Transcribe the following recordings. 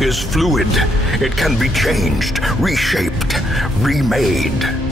is fluid. It can be changed, reshaped, remade.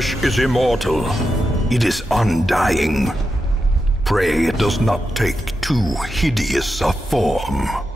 Flesh is immortal. It is undying. Pray it does not take too hideous a form.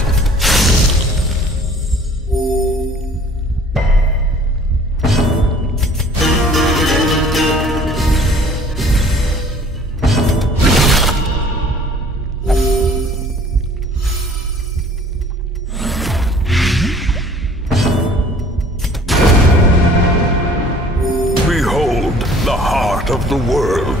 The world,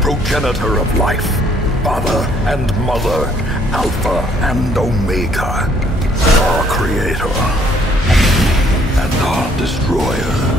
progenitor of life, father and mother, alpha and omega, our creator and our destroyer.